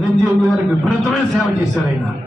చిరంజీవి గారు విపరీతమైన సేవ చేశారు ఆయన.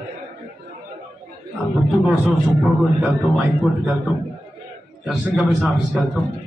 ఆ గుర్తు కోసం సుప్రీంకోర్టుకి వెళ్తాం హైకోర్టుకి వెళ్తాం ఎలక్షన్ కమిషన్ ఆఫీస్కి వెళ్తాం.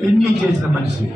ఎన్ని చేసిన మనిషి.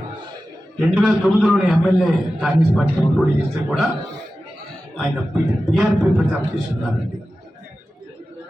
రెండు వేల తొమ్మిదిలోని ఎమ్మెల్యే కాంగ్రెస్ పార్టీ పోటీ చేస్తే కూడా ఆయన టీఆర్పీ ప్రచారం చేస్తున్నారండి.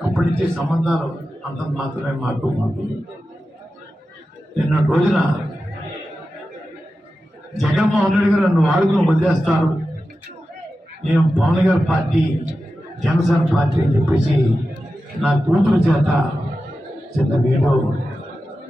అప్పటి నుంచి సంబంధాలు అంత మాత్రమే మాకు మాకు. నిన్న రోజున జగన్మోహన్ రెడ్డి గారు నన్ను వాడుకుని వదిలేస్తారు. నేను పవన్ గారి పార్టీ జనసేన పార్టీ అని చెప్పేసి నా కూతురు చేత చిన్న వీడియో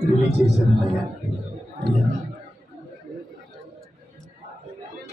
రిలీజ్ చేశాను అయ్యా. అయ్యా.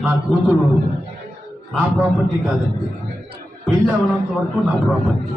నా కూతురు నా ప్రాపర్టీ కాదండి. పెళ్ళి అవ్వనంత వరకు నా ప్రాపర్టీ.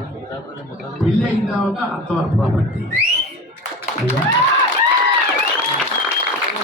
పెళ్ళి అయిన తర్వాత అంతవరకు ప్రాపర్టీ. అయ్యా.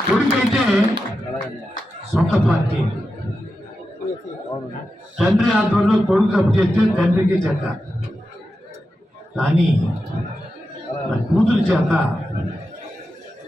కొడుకైతే సొంత పార్టీ. తండ్రి ఆధ్వర్యంలో కొడుకు తప్పు చేస్తే తండ్రికి చెడ్డ కానీ కూతురు చేత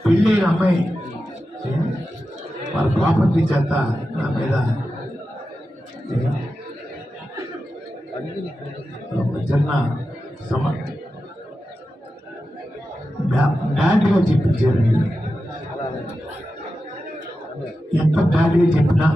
పెళ్ళైన అమ్మాయి వాళ్ళ ప్రాపర్టీ చేత నా మీద చిన్న సమ బ్యా- బ్యాడ్గా చెప్పించారండి ఎంత బ్యాడ్గా చెప్పినా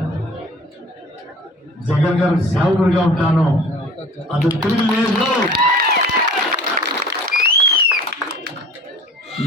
జగన్ గారు సేవకుడిగా ఉంటాను. అది తిరిగి లేదు.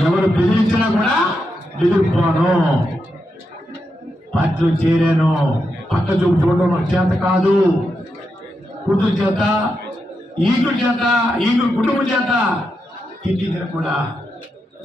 ఎవరు బెదిరించినా కూడా బెదిరిపోను పార్టీలో చేరాను. పక్క చూపు చూడడం నాకు చేత కాదు. కూతురు చేత ఈగుడు చేత ఈగుడు కుటుంబం చేత తిట్టించిన కూడా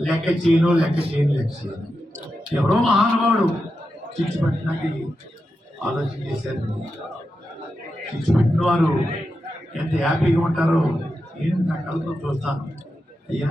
లెక్క చేయను లెక్క చేయను లెక్క చేయను. ఎవరో మహానుభావుడు చిచ్చు ఆలోచన చేశారు. చిచ్చు పెట్టిన వారు ఎంత హ్యాపీగా ఉంటారో నేను నా కళ్ళతో చూస్తాను. అయ్యా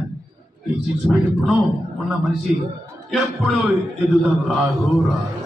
ఈ చిచ్చు పెట్టి ఉన్న మనిషి ఎప్పుడు ఎదుగుతాను రారు రారు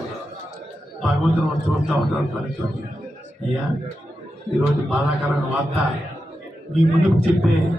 భగవంతుని చూస్తూ ఉంటారు పనితోటి అయ్యా ఈరోజు బాధాకరమైన వార్త మీ ముందుకు చెప్పే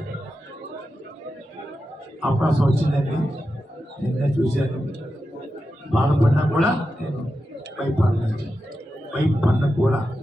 అవకాశం వచ్చిందండి. నిన్నే చూశాను. బాధపడినా కూడా నేను భయపడలేదు. భయపడిన కూడా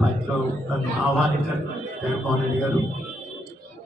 పార్టీలో నన్ను ఆహ్వానించారు జగన్మోహన్ రెడ్డి గారు.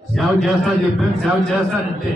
సేవ చేస్తా చెప్పాను సేవ చేస్తానంటే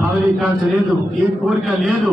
పదవి కాంక్ష లేదు ఏ కోరిక లేదు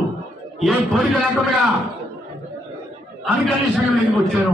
ఏ కోరిక లేకుండా అన్కండిషన్గా మీకు వచ్చాను.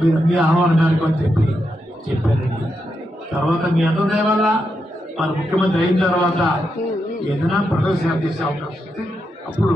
మీరు మీ ఆహ్వానం మేరకు అని చెప్పి చెప్పానండి. తర్వాత మీ అందరి వల్ల మన ముఖ్యమంత్రి అయిన తర్వాత ఏదైనా ప్రజలు సేవ చేసే అవకాశం వస్తే అప్పుడు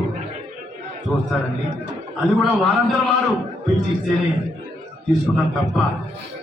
చూస్తారండి అది కూడా వారందరూ వారు పిలిచి ఇస్తేనే తీసుకున్నాను తప్ప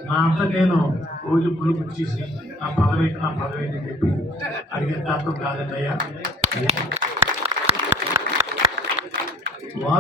నా అంత నేను రోజు పులి పిలిచేసి నా పదవి నా పదవి అని చెప్పి అడిగే తాత్వం కాదండి అయ్యా.